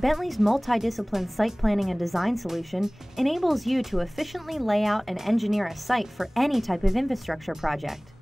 Bentley's multidiscipline site planning and design solution enables you to efficiently lay out and engineer a site for any type of infrastructure project.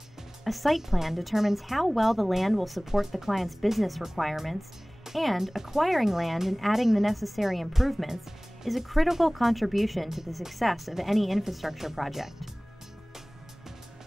A site plan determines how well the land will support the client's business requirements, and acquiring land and adding the necessary improvements is a critical contribution to the success of any infrastructure project.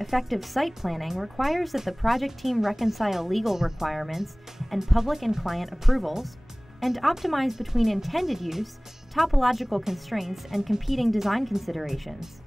Effective site planning requires that the project team reconcile legal requirements and public and client approvals, and optimize between intended use, topological constraints, and competing design considerations.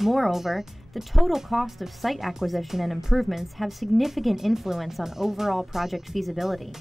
Moreover, the total cost of site acquisition and improvements have significant influence on overall project feasibility.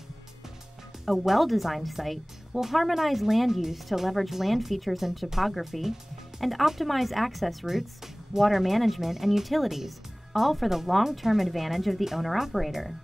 A well-designed site will harmonize land use to leverage land features and topography, and optimize access routes, water management, and utilities, all for the long-term advantage of the owner-operator.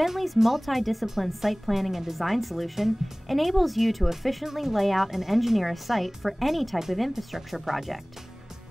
Bentley's multidiscipline site planning and design solution enables you to efficiently lay out and engineer a site for any type of infrastructure project.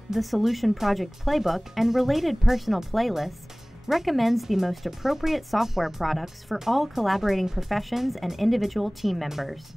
The Solution Project Playbook and related personal playlists recommends the most appropriate software products for all collaborating professions and individual team members.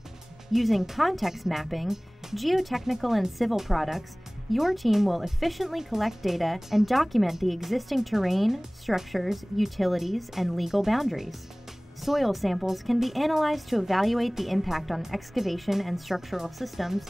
Using context mapping, geotechnical and civil products, your team will efficiently collect data and document the existing terrain, structures, utilities, and legal boundaries. Soil samples can be analyzed to evaluate the impact on excavation and structural systems,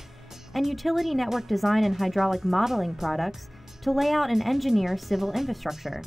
and utility network design and hydraulic modeling products to lay out and engineer civil infrastructure.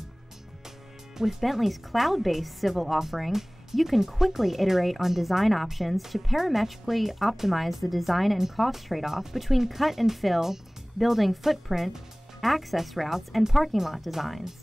With Bentley's cloud-based civil offering, you can quickly iterate on design options to parametrically optimize the design and cost trade-off between cut and fill building footprint, access routes, and parking lot designs.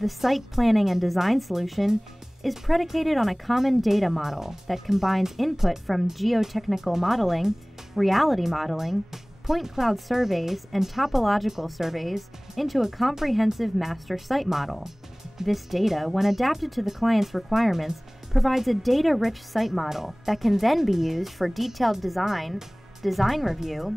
The site planning and design solution is predicated on a common data model that combines input from geotechnical modeling, reality modeling, point cloud surveys, and topological surveys into a comprehensive master site model. This data, when adapted to the client's requirements, provides a data-rich site model that can then be used for detailed design, design review,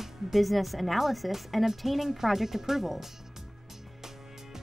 business analysis, and obtaining project approvals.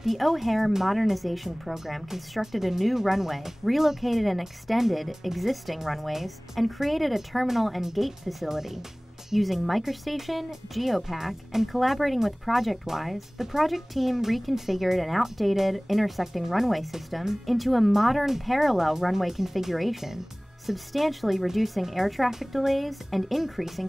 The O'Hare Modernization Program constructed a new runway, relocated and extended existing runways, and created a terminal and gate facility. Using MicroStation, GEOPAK, and collaborating with ProjectWise, the project team reconfigured an outdated intersecting runway system into a modern parallel runway configuration substantially reducing air traffic delays and increasing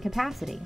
capacity.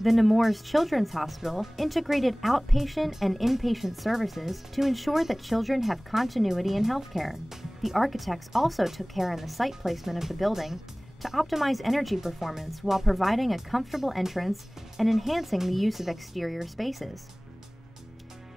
The Nemours Children's Hospital integrated outpatient and inpatient services to ensure that children have continuity in healthcare. The architects also took care in the site placement of the building to optimize energy performance while providing a comfortable entrance and enhancing the use of exterior spaces.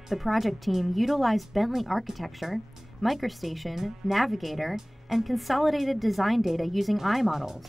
The project team utilized Bentley architecture, MicroStation, Navigator, and consolidated design data using iModels.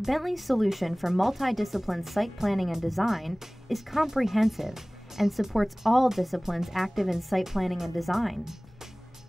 Bentley's solution for multidiscipline site planning and design is comprehensive and supports all disciplines active in site planning and design.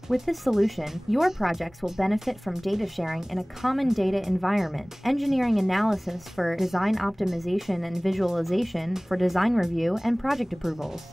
With this solution, your projects will benefit from data sharing in a common data environment, engineering analysis for design optimization and visualization for design review and project approvals.